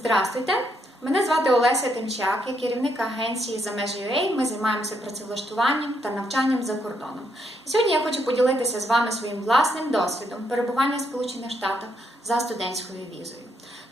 Здравствуйте! Мене звати Олеся Тимчак, я керівник агенції за межі UA. Ми займаємося працевлаштуванням та навчанням за кордоном. Сьогодні я хочу поділитися з вами своїм власним досвідом перебування в Сполучених Штатах за студентською візою.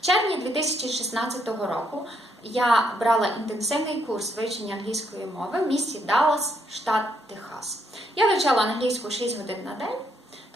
В червні 2016 року я брала інтенсивний курс вивчення англійської мови в місті Даллас, штат Техас. Я вивчала англійську 6 годин на день.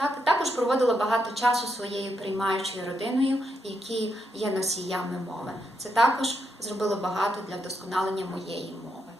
Так, також проводила багато часу своєю приймаючою родиною, які є носіями мови. Це також зробило багато для вдосконалення моєї мови.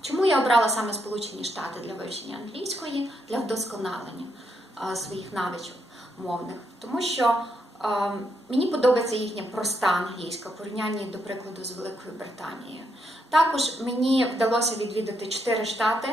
Чому я обрала саме Сполучені Штати для вивчення англійської, для вдосконалення а, своїх навичок мовних? Тому що а, мені подобається їхня проста англійська в порівнянні, до прикладу, з Великою Британією. Також мені вдалося відвідати чотири штати,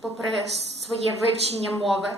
попри своє вивчення мови.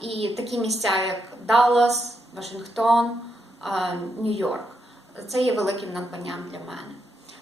І такі місця, як Даллас, Вашингтон, Нью-Йорк. Це є великим надбанням для мене.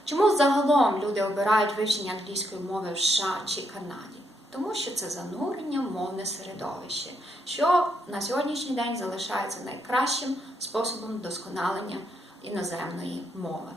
Чому загалом люди обирають вивчення англійської мови в США чи Канаді? Тому що це занурення в мовне середовище, що на сьогоднішній день залишається найкращим способом вдосконалення іноземної мови.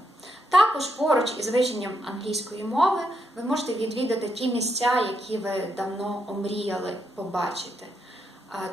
Також поруч із вивченням англійської мови ви можете відвідати ті місця, які ви давно омріяли побачити.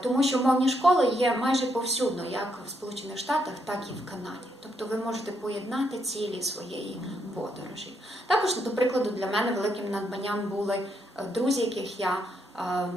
Тому що мовні школи є майже повсюдно, як в Сполучених Штатах, так і в Канаді. Тобто ви можете поєднати цілі своєї подорожі. Також, до прикладу, для мене великим надбанням були е, друзі, яких я е,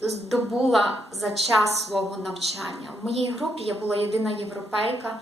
здобула за час свого навчання. В моїй групі я була єдина європейка.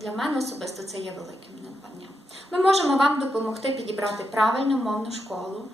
Для мене особисто це є великим надбанням. Ми можемо вам допомогти підібрати правильну мовну школу,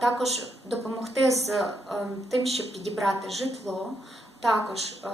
також допомогти з е, тим, щоб підібрати житло, також е,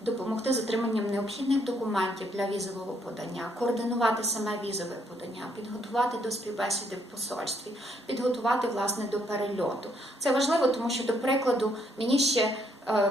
допомогти з отриманням необхідних документів для візового подання, координувати саме візове подання, підготувати до співбесіди в посольстві, підготувати власне до перельоту. Це важливо, тому що, до прикладу, мені ще е,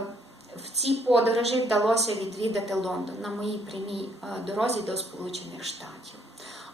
в цій подорожі вдалося відвідати Лондон на моїй прямій дорозі до Сполучених Штатів.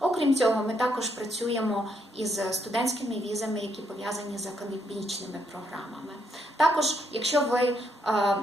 Окрім цього, ми також працюємо із студентськими візами, які пов'язані з академічними програмами. Також, якщо ви е,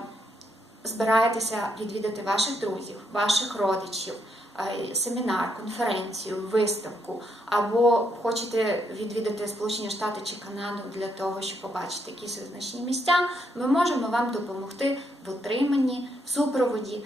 збираєтеся відвідати ваших друзів, ваших родичів, е, семінар, конференцію, виставку, або хочете відвідати Сполучені Штати чи Канаду для того, щоб побачити якісь визначні місця, ми можемо вам допомогти в отриманні, в супроводі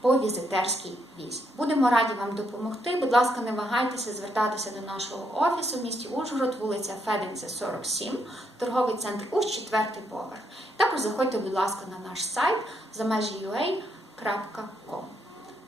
по візитерській візі. Будемо раді вам допомогти. Будь ласка, не вагайтеся звертатися до нашого офісу в місті Ужгород, вулиця Феденця, 47, торговий центр УЖ, четвертий поверх. Також заходьте, будь ласка, на наш сайт за межі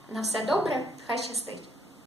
На все добре, хай щастить!